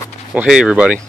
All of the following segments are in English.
Well, hey everybody.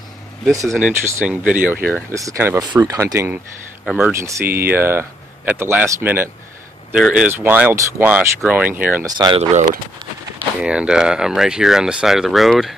This is an interesting video here. This is kind of a fruit hunting emergency uh, at the last minute. There is wild squash growing here on the side of the road. And uh, I'm right here on the side of the road.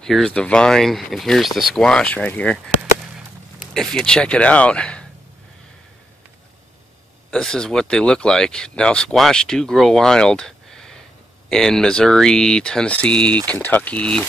Here's the vine, and here's the squash right here. If you check it out, this is what they look like. Now, squash do grow wild in Missouri, Tennessee, Kentucky,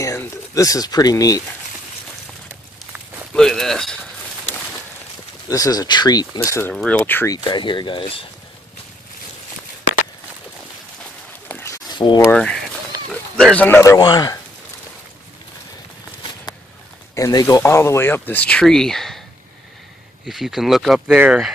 and this is pretty neat. Look at this. This is a treat. This is a real treat right here, guys. Four. There's another one. And they go all the way up this tree. If you can look up there,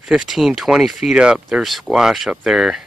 15, 20 feet up, there's squash up there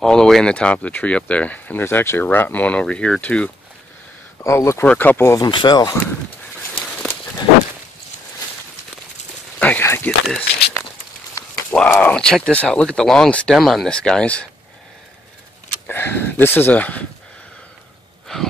all the way in the top of the tree up there. And there's actually a rotten one over here too. Oh, look where a couple of them fell. I gotta get this. Wow, check this out. Look at the long stem on this, guys. This is a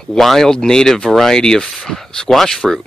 wild native variety of squash fruit.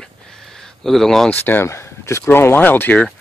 Look at the long stem. Just growing wild here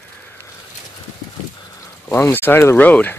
along the side of the road.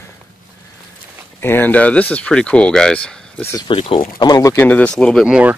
And uh, this is pretty cool, guys. This is pretty cool. I'm going to look into this a little bit more.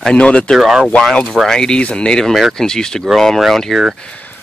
I know that there are wild varieties, and Native Americans used to grow them around here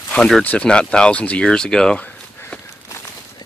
hundreds, if not thousands of years ago.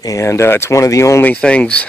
And uh, it's one of the only things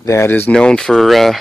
that is known for uh,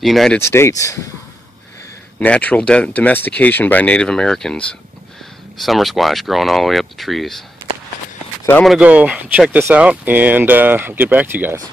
the United States. Natural domestication by Native Americans. Summer squash growing all the way up the trees. So I'm gonna go check this out and uh, get back to you guys.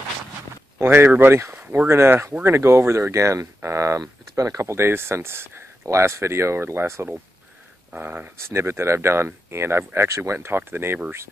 Well, hey everybody, we're gonna we're gonna go over there again. Um, it's been a couple days since the last video or the last little uh, snippet that I've done, and I've actually went and talked to the neighbors,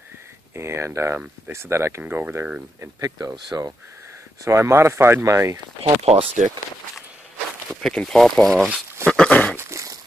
and um, they said that I can go over there and, and pick those. So, so I modified my pawpaw stick for picking pawpaws,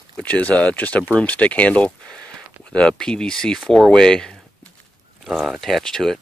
which is uh, just a broomstick handle with a PVC four-way uh, attached to it.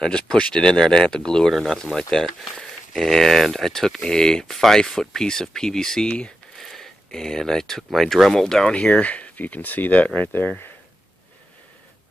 I just pushed it in there. I didn't have to glue it or nothing like that. And I took a five foot piece of PVC and I took my Dremel down here, if you can see that right there.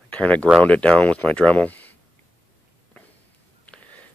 I kind of ground it down with my Dremel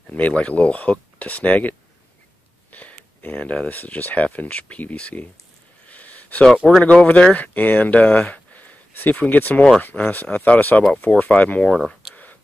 and made like a little hook to snag it. And uh, this is just half inch PVC. So we're going to go over there and uh, see if we can get some more. I thought I saw about four or five more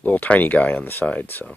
little tiny guy on the side. So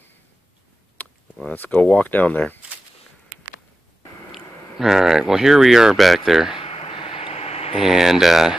let's go walk down there. Alright, well here we are back there. And uh,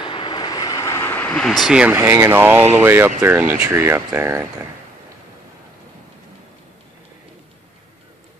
you can see him hanging all the way up there in the tree up there, right there.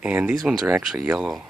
And these ones are actually yellow.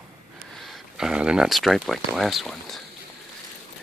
Uh, they're not striped like the last ones.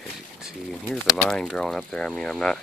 As you can see, and here's the vine growing up there. I mean, I'm not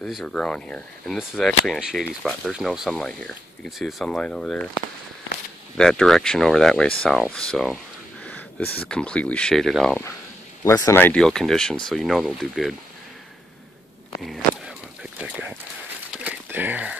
these are growing here. And this is actually in a shady spot. There's no sunlight here. You can see the sunlight over there. That direction over that way south. So this is completely shaded out. Less than ideal conditions, so you know they'll do good. And I'm going to pick that guy right there.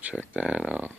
Check that out.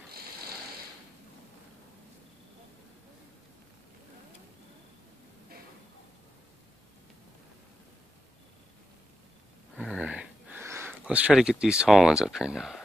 Let's try to get these tall ones up here now.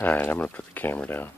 Alright, I'm going to put the camera down.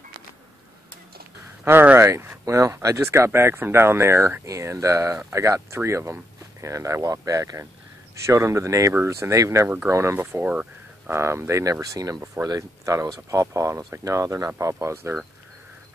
Alright, well, I just got back from down there, and uh, I got three of them, and I walked back and showed them to the neighbors, and they've never grown them before. Um, they'd never seen them before. They thought it was a pawpaw, and I was like, no, they're not pawpaws. They're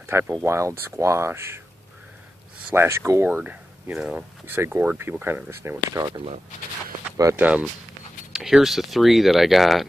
a type of wild squash slash gourd. You know, you say gourd, people kind of understand what you're talking about. But um, here's the three that I got.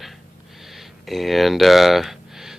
And uh,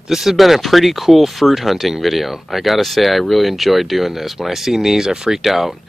this has been a pretty cool fruit hunting video. I gotta say, I really enjoyed doing this. When I seen these, I freaked out.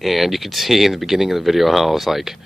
And you could see in the beginning of the video how I was like,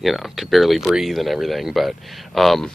you know, could barely breathe and everything. But um,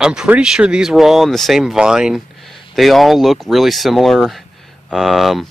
I'm pretty sure these were all on the same vine. They all look really similar. Um,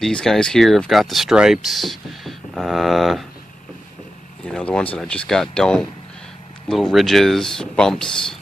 these guys here have got the stripes. Uh, you know, the ones that I just got don't. Little ridges, bumps.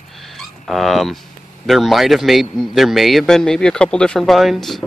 Um, there might have made there may have been maybe a couple different vines,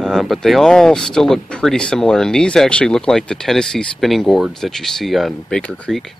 uh, but they all still look pretty similar. And these actually look like the Tennessee spinning gourds that you see on Baker Creek.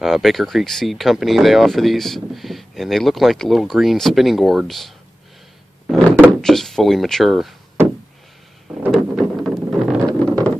Uh, Baker Creek Seed Company, they offer these, and they look like the little green spinning gourds, um, just fully mature.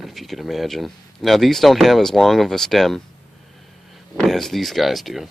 If you could imagine. Now these don't have as long of a stem as these guys do.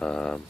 Um,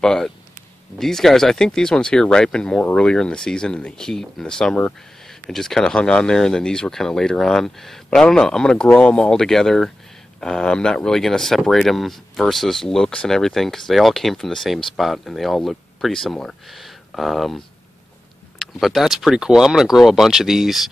but these guys, I think these ones here ripened more earlier in the season in the heat in the summer and just kind of hung on there and then these were kind of later on. But I don't know. I'm going to grow them all together. Uh, I'm not really going to separate them versus looks and everything because they all came from the same spot and they all look pretty similar. Um, but that's pretty cool. I'm going to grow a bunch of these.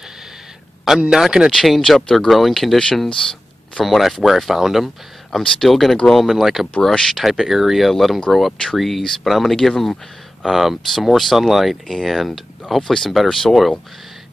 I'm not going to change up their growing conditions from what I where I found them. I'm still going to grow them in like a brush type of area, let them grow up trees, but I'm going to give them um, some more sunlight and hopefully some better soil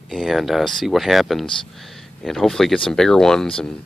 and uh, see what happens and hopefully get some bigger ones and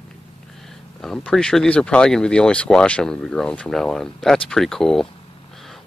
I'm pretty sure these are probably going to be the only squash I'm going to be growing from now on. That's pretty cool.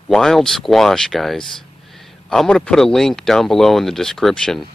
Wild squash, guys. I'm going to put a link down below in the description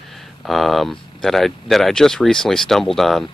um, that I that I just recently stumbled on,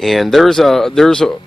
and there's a there's a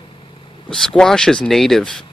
squash is native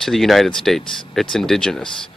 to the United States. It's indigenous,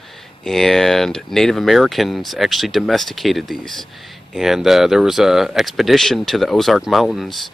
and Native Americans actually domesticated these. And uh, there was a expedition to the Ozark Mountains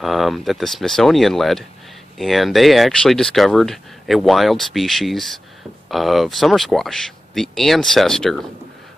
um, that the Smithsonian led, and they actually discovered a wild species of summer squash, the ancestor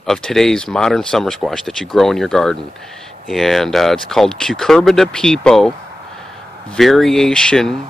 of today's modern summer squash that you grow in your garden. And uh, it's called Cucurbita pepo, variation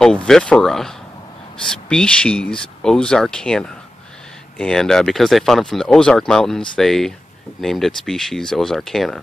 ovifera, species Ozarkana. And uh, because they found it from the Ozark Mountains, they named it species Ozarkana.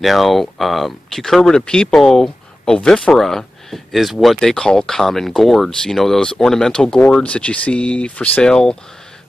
Now, um, Cucurbita pepo ovifera is what they call common gourds. You know, those ornamental gourds that you see for sale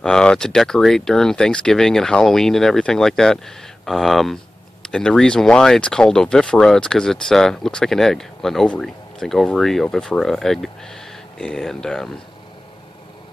uh, to decorate during Thanksgiving and Halloween and everything like that. Um, and the reason why it's called ovifera, it's because it uh, looks like an egg, an ovary. Think ovary, ovifera, egg. And um,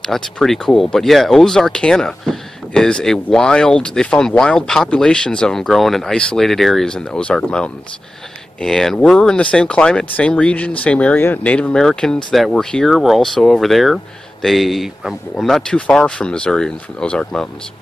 that's pretty cool. But yeah, Ozarkana is a wild, they found wild populations of them growing in isolated areas in the Ozark Mountains. And we're in the same climate, same region, same area. Native Americans that were here were also over there. They, I'm, I'm not too far from Missouri and from the Ozark Mountains.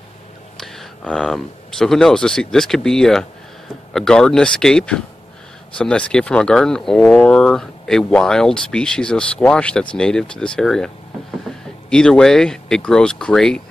Um, so who knows? This this could be a a garden escape, something that escaped from a garden, or a wild species of squash that's native to this area. Either way, it grows great.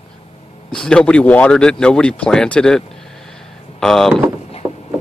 Nobody watered it. Nobody planted it. Um,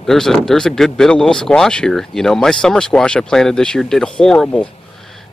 there's a there's a good bit of little squash here. You know, my summer squash I planted this year did horrible.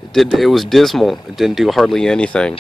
It did it was dismal. It didn't do hardly anything.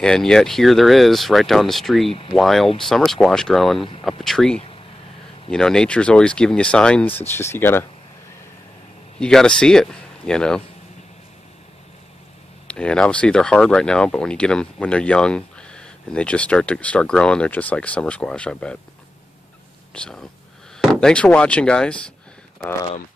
And yet here there is right down the street wild summer squash growing up a tree. You know, nature's always giving you signs. It's just you got to you got to see it, you know. And obviously they're hard right now, but when you get them when they're young and they just start to start growing, they're just like summer squash, I bet. So, thanks for watching, guys. Um,